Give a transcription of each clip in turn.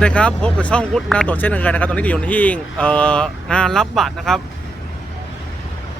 วัสดีครับพบกับช่องวุฒนาโตดเช่นเคยนะครับตอนนี้ก็อยู่ที่เงานรับบัตรนะครับ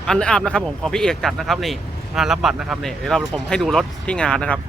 อันอัพนะครับผมของพี่เอกจัดนะครับนี่งานรับบัตรนะครับนี่เดี๋ยวเราผมให้ดูรถที่งานนะครับ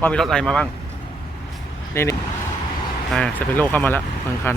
ว่ามีรถอะไรมาบ้างนี่นี่อ่าสเปโร่เข้ามาแล้วบางคัน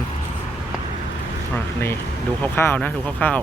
อ่านี่ดูคร่าวๆนะ ดูคร่าว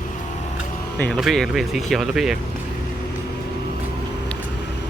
ๆนี่รถพี่เอกรถพี่เอกสีเขียวรถพี่เอก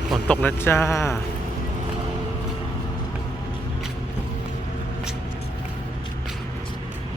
ฝนตกแล้วจ้า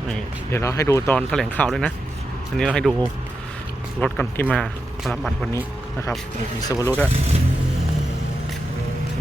นี่เดี๋ยวเราให้ดูตอนแถลงข่าวด้วยนะ อันนี้เราให้ดูรถกันที่มามารับบัตรวันนี้นะครับ มีเซอร์วรุด้วย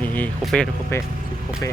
มีโคเป้ด้วยโคเป้โคเป้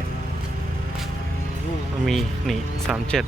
มีนี่สามเจ็ด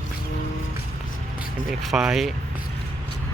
MX5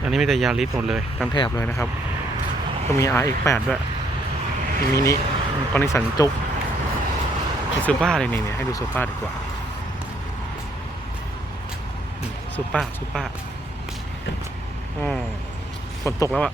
อันนี้มีแต่ยาริสหมดเลย ทั้งแถบเลยนะครับ ก็มี RX8 ด้วย มีมินิคอนนิสันจุกมีซูเปอร์เลยนี่เนี่ยให้ดูซูเปอร์ดีกว่า ซูเปอร์ซูเปอร์อ๋อฝนตกแล้วอะ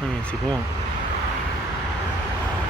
นี่สีม่วง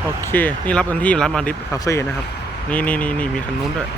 โอเค นี่รับทันที่ร้านมาดิฟคาเฟ่นะครับ นี่นี่นี่นี่มีคันนู้นด้วย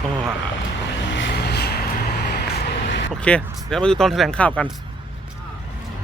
โอ้โอเค เดี๋ยวมาดูตอนแถลงข่าวกัน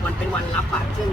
มันเป็นวันรับบัตรซึ่ง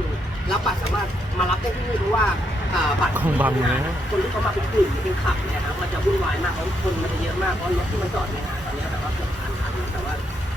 รับบัตรสามารถมารับได้ที่นี่เพราะว่าอ่า บัตรของบัมนะคนที่เขามาเป็นกลุ่มหรือเป็นขับเนี่ยครับมันจะวุ่นวายมากเพราะคนมันจะเยอะมากเพราะรถที่มันจอดในงานตอนนี้แบบว่าเกือบพันคันแต่ว่า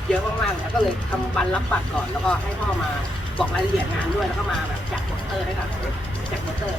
เยอะมากๆเนี่ยก็เลยทำบันรับบัตรก่อนแล้วก็ให้พ่อมาบอกรายละเอียดงานด้วยแล้วก็มาแบบแจกโปสเตอร์ให้กับแจกโปสเตอร์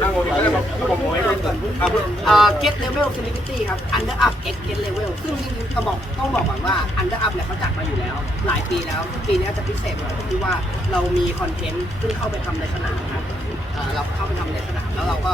นั่งบนแล้วบอกแล้วบอกโอ้ยก่อนครับเอ่อ get level celebrity ครับ under up get get level ซึ่งจริงๆต้องบอกต้องบอกก่อนว่า under up เนี่ยเขาจัดมาอยู่แล้ว หลายปีแล้วซึ่งปีนี้จะพิเศษหน่อยตรงที่ว่าเรามีคอนเทนต์ซึ่งเข้าไปทำในสนามครับ เอ่อเราเข้าไปทำในสนามแล้วเราก็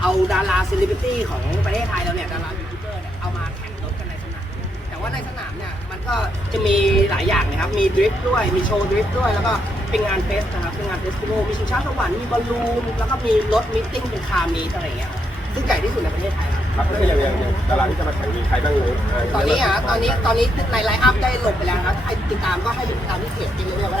เอาดาราเซเลบริตี้ของประเทศไทยเราเนี่ยดารายูทูบเบอร์เนี่ยเอามาแข่งรถกันในสนามแต่ว่าในสนามเนี่ยมันก็จะมีหลายอย่างนะครับมีดริฟต์ด้วยมีโชว์ดริฟต์ด้วยแล้วก็เป็นงานเฟสนะครับเป็นงานเฟสติวัลมีชิงช้าสวรรค์มีบอลลูนแล้วก็มีรถมิทติ้งเป็นคาร์มีอะไรอย่างเงี้ยซึ่งใหญ่ที่สุดในประเทศไทยครับ ครับก็อย่างอย่างอย่างตลาดที่จะมาแข่งมีใครบ้างเลยตอนนี้อะตอนนี้ตอนนี้ในไลน์อัพได้ลงไปแล้วนะครับใครติดตามก็ให้ติดตามที่เพจกินเรื่องอะไ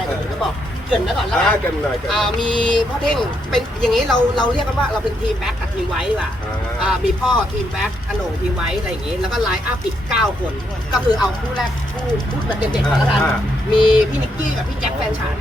รเดี๋ยวผมจะบอก เกรินไว้ก่อนแล้วอ่ากันเกันหน่อยเกันอ่ามีพ่อเท่งเป็นอย่างนี้เราเราเรียกกันว่าเราเป็นทีมแบ็คกับทีมไว้ดีกว่าอ่า อ่ามีพ่อทีมแบ็คอโหนงทีมไว้อะไรอย่างงี้ แล้วก็ไลน์อัพอีก 9 คน ก็คือเอาคู่แรกคู่คู่แบบเด็กๆก่อนแล้วกันอ่า มีพี่นิกกี้กับพี่แจ็คแฟนฉัน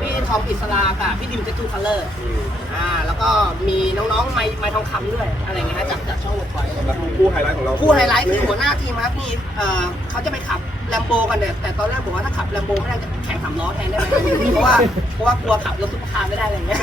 พี่ทอมอิสลากับพี่ดิมเจตูคัลเลอร์ อืมอ่าแล้วก็มีน้องๆ ไมค์ไมค์ทองคำด้วยอะไรอย่างเงี้ยฮะจากจากช่องเวิร์กพอยต์แล้วคู่ไฮไลท์ของเรา คู่ไฮไลท์คือหัวหน้าทีมครับนี่เอ่อเขาจะไปขับ แลมโบกันเนี่ยแต่ตอนแรกบอกว่าถ้าขับแลมโบไม่ได้จะแข่งสามล้อแทนได้ไหมเพราะว่าเพราะว่ากลัวขับรถซุปเปอร์คาร์ไม่ได้อะไรอย่างเงี้ย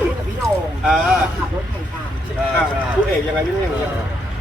พี่กับพี่โหน่งขับรถแข่งกันอะคู่เอกยังไงพี่เท่งเนี่ย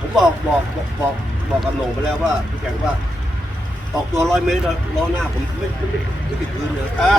ผมบอกบอกบอกบอกบอกกับหนุ่มไปแล้วว่าพี่แข่งว่าออกตัวร้อยเมตรแล้วล้อหน้าผมไม่ไม่ไม่ติดพื้นเลยอ่า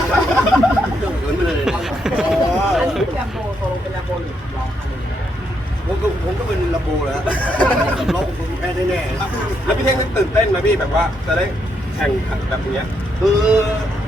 เรื่องเกินไปเลยอ๋ออันนี้เป็นแลมโบโซลเป็นแลมโบหรือล้อคันผมก็ผมก็เป็นลำโบแล้วล้อผมแพ้ แน่แล้วพี่เท่งตื่นเต้นไหมพี่แบบว่าจะได้แข่งแบบเนี้ยๆคือ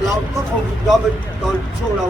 เราก็คงย้อนไปตอนช่วงเรา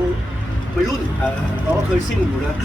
วัยรุ่นเออเราก็เคยซิ่งอยู่นะ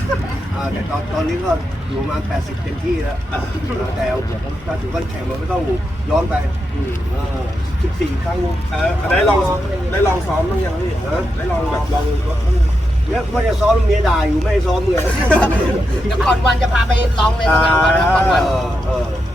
อ่าแต่ตอนตอนนี้ก็อยู่ประมาณ80 เต็มที่แล้วอ่าแต่ถ้าถือว่าแข่งมันไม่ต้องย้อนไปอืมอ่า14 ครั้งเออได้ลองได้ลองซ้อมบ้างยังพี่ฮะได้ลองแบบลองรถบ้างเนี่ยว่าจะซ้อมเมียด่าอยู่ไม่ให้ซ้อมเลยเดี๋ยวก่อนวันจะพาไปลองในสนามก่อนนะก่อนวัน เออเออเป็นไง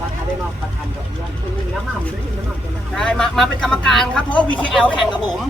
บ้างคะได้มาประชันกับเพื่อนคุณมีน้ำหม่ำด้วยมีน้ำหม่ำกันใช่มามาเป็นกรรมการครับเพราะว่า VKL แข่งกับผม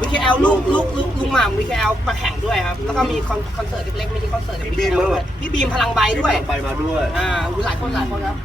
VKL ลูกลูกลูกลุงหม่ำ VKL มาแข่งด้วยครับแล้วก็มีคอนคอนเสิร์ตเล็กๆไม่ใช่คอนเสิร์ตพี่บีมด้วยด้วย พี่บีมพลังใบด้วย ไปมาด้วย อ่าอุ๊ยหลายคนหลายคนครับ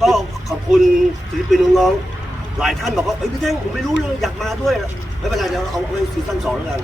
ก็ขอบคุณศิลปินน้องๆหลายท่านบอกว่าเอ้ยพี่แท่งผมไม่รู้เลยอยากมาด้วยไม่เป็นไรเดี๋ยวเอาไว้ซีซั่นสองแล้วกัน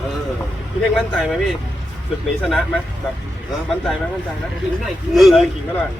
เออพี่เท่งมั่นใจไหมพี่ศึกนี้ชนะไหมแบบมั่นใจไหมมั่นใจไหมขิงหน่อยขิงหนึ่งเออขิงก็หน่อย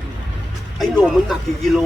ไอ้โหน่งมันหนักกี่กิโล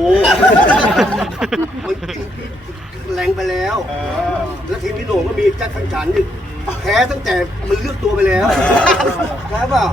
มันกินแรงไปแล้วเออแล้วทีมพี่โหน่งก็มีแจ็คสันฉันอีกแพ้ตั้งแต่มันเลือกตัวไปแล้วใช่ป่ะ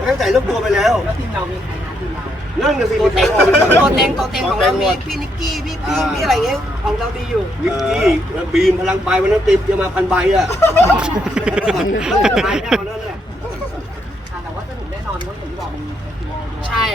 แพ้ตั้งแต่เลือกตัวไปแล้ว แล้วทีมเรามีใครนะทีมเรานั่นน่ะสิตัวเต็งมีใครตัวออกเต็งตัวเต็งของเรามีพี่นิกกี้พี่บีมพี่อะไรเงี้ยของเราดีอยู่วิกกี้บีมพลังไปวันนั้นติดจะมาพันใบอะท้ายแน่นอนนั่น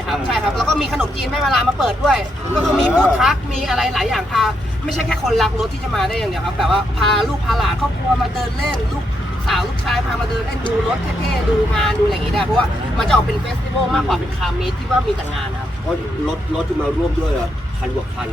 ครับใช่ครับแล้วก็มีขนมจีนแม่เวลามาเปิดด้วย ก็คือมีฟู้ดทรัคมีอะไรหลายอย่างพาไม่ใช่แค่คนรักรถที่จะมาได้อย่างเดียวครับแบบว่าพาลูกพาหลานครอบครัวมาเดินเล่นลูกสาวลูกชายพาเล่นดูรถเท่ๆดูงานดูอะไรอย่างงี้ได้เพราะว่ามันจะออกเป็นเฟสติวัลมากกว่าเป็นคาร์เมสที่ว่ามีแต่งานนะครับเพราะรถรถที่มาร่วมด้วยอะพันกว่าคัน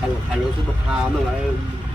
พันกว่าคันรถซุปเปอร์คาร์มั่งอะไร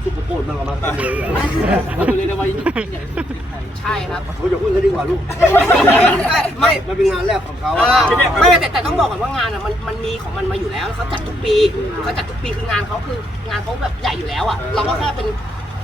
ซุปเปอร์โคตรมั่งเอามาเต็มเลยอะเราเรียกได้ว่ายิ่งใหญ่สุดในไทยใช่ครับเขาจะพูดกันดีกว่าลูกไม่ มันเป็นงานแรกของเขาเออไม่แต่แต่ต้องบอกก่อนว่างานอะมันมันมีของมันมาอยู่แล้วเขาจัดทุกปีเขาจัดทุกปีคืองานเขาคืองานเขาแบบใหญ่อยู่แล้วอะเราก็แค่เป็น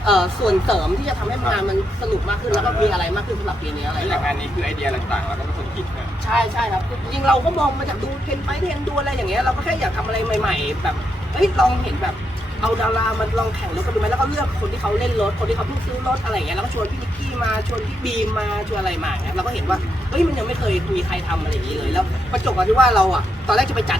เอ่อส่วนเสริมที่จะทำให้งานมันสนุกมากขึ้นแล้วก็มีอะไรมากขึ้นสำหรับปีนี้อะไรอย่างหลัเงี้กยงานนี้คือไอเดียต่างๆแล้วก็เป็นคนคิดนะใช่ใช่ครับจริงๆเราก็มองมาจากดูเทรนไปเทรนดูอะไรอย่างเงี้ยเราก็แค่อยากทำอะไรใหม่ ๆ แบบเฮ้ยลองเห็นแบบ เอาดารามันลองแข่งรถกันดูไหมแล้วก็เลือกคนที่เขาเล่นรถคนที่เขาเพิ่งซื้อรถอะไรอย่างเงี้ยแล้วก็ชวนพี่นิกกี้มาชวนพี่บีมมาชวนอะไรมาเนี่ยเราก็เห็นว่าเฮ้ยมันยังไม่เคยมีใครทำอะไรอย่างนี้เลยแล้วประจบกับที่ว่าเราอะตอนแรกจะไปจัด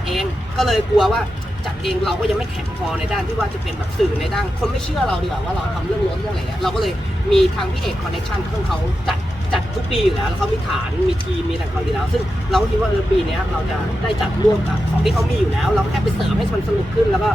เอง ก็เลยกลัวว่าจัดเองเราก็ยังไม่แข็งพอในด้านที่ว่าจะเป็นแบบสื่อในด้านคนไม่เชื่อเราดีกว่าว่าเราทำเรื่องรถเรื่องอะไรเงี้ยเราก็เลยมีทางพี่เอกคอนเนคชั่นซึ่งเขาจัดจัดทุกปีอยู่แล้วแล้วเขามีฐานมีทีมมีอะไรของเขาอยู่แล้ว ซึ่งเราก็คิดว่าเออปีเนี้ยเราจะได้จัดร่วมกับของที่เขามีอยู่แล้ว เราแค่ไปเสริมให้มันสนุกขึ้นแล้วก็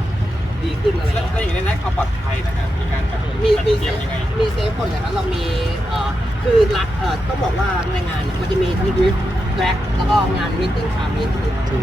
ดีขึ้นอะไรแล้วเงี้ยแล้วอย่างนี้ในความปลอดภัยนะครับมีการแบบมีมีเตรียมยังไงมีเซฟคนนะครับเรามีเอ่อคือรัฐเอ่อต้องบอกว่าในงานเนี่ยมันจะมีทั้งดริฟต์แบล็กแล้วก็งานมิทติ้งคาร์มิทด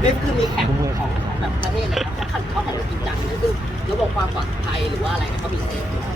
ริฟต์คือมีแข่งของของแบบประเทศเลยครับเขาแข่งเขาแข่งกันจริงจังเลยซึ่งระบบความปลอดภัยหรือว่าอะไรเนี่ยเขามีเซฟอยู่ทั้ง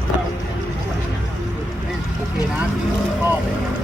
หมดในงานโอเคนะที่ก็เป็นอย่าง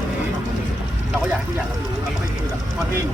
นี้เราก็อยากให้ทุกอย่างเรารู้เราก็ไปคุยกับพ่อเท่ง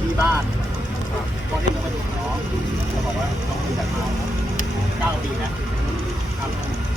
ที่บ้านพ่อเท่งก็มาดูน้องเราบอกว่าน้องคุยกันมาเก้าปีนะครับ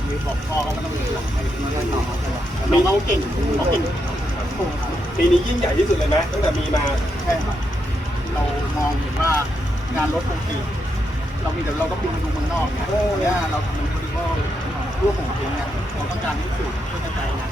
มีบอกพ่อเขาก็ต้องมีหลักไปมาด้วยต่อน้องเขาเก่งเขาเก่งปีนี้ยิ่งใหญ่ที่สุดเลยไหมตั้งแต่มีมาแค่ครับเรามองเห็นว่างานรถปกติเรามีแต่เราต้องบินมาดูเมืองนอกเนี่ยเนี่ยเราทำเป็นคนก็ร่วมของจริงเนี่ยเราต้องการที่สุดเพื่อกระจายงาน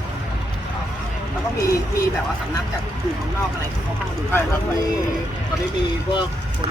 แล้วก็มีมีแบบว่าสำนักจากอื่นข้างนอกอะไรที่เขาเข้ามาดูใช่ครับมีตอนนี้มีพวกคน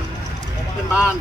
เพื่อนบ้าน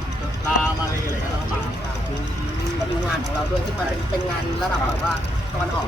ตามมาเลยอะไรเงี้ยเรา ก็มามาดูงานของเราด้วยที่มันเป็นเป็นงานระดับแบบว่าตะวันออก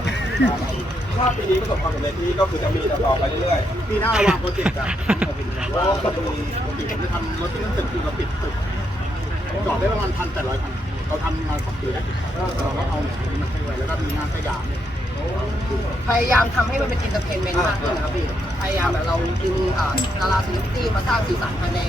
ถ้าปีนี้ประสบความสำเร็จนี้ก็คือจะมีต่อไปเรื่อยปีหน้าเราวางโปรเจกต์อะว่าเราจะมีปกติผมจะทำรถที่มันตึกคือเราปิดตึกจอดได้ประมาณพันแปดร้อยคันเราทำมาสองปีแล้วเราก็เอาเนี่ยมาช่วยแล้วก็มีงานสยามเนี่ยพยายามทำให้มันเป็นเอนเตอร์เทนเมนต์มากขึ้นนะครับพี่ พยายามแบบเราดึงเอ่อดาราศิลปินมาสร้างสีสันภายใน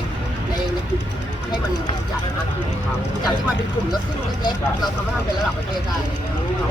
ในในกลุ่ม ให้มันใหญ่มากขึ้นจากที่มันเป็นกลุ่มรถซิ่งเล็กๆ เราทำให้มันเป็นระดับประเทศได้อะไรเงี้ยเรา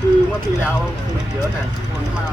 คือเมื่อปีแล้วควิดเยอะแต่คนมา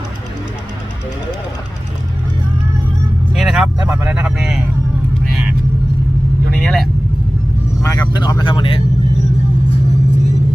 นี่นะครับได้บัตรมาแล้วนะครับนี่อยู่ในนี้แหละ มากับเพื่อนออฟนะครับวันนี้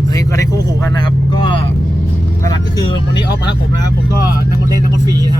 วันนี้ก็ได้คู่หูกันนะครับ ก็หลักๆก็คือวันนี้ออฟมารับผมนะครับผมก็นั่งรถเล่นนั่งรถฟรีนะ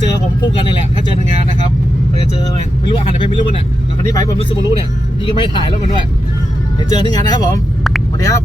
เจอผมคู่กันนี่แหละ ถ้าเจอในงานนะครับเราจะเจอไหมไม่รู้อาหารไหนไปไม่รู้มันเนี่ยแต่คันที่ไปบนมิสซูบารุเนี่ยพี่ก็ไม่ถ่ายแล้วมันด้วยเดี๋ยวเจอที่งานนะครับผมสวัสดีครับ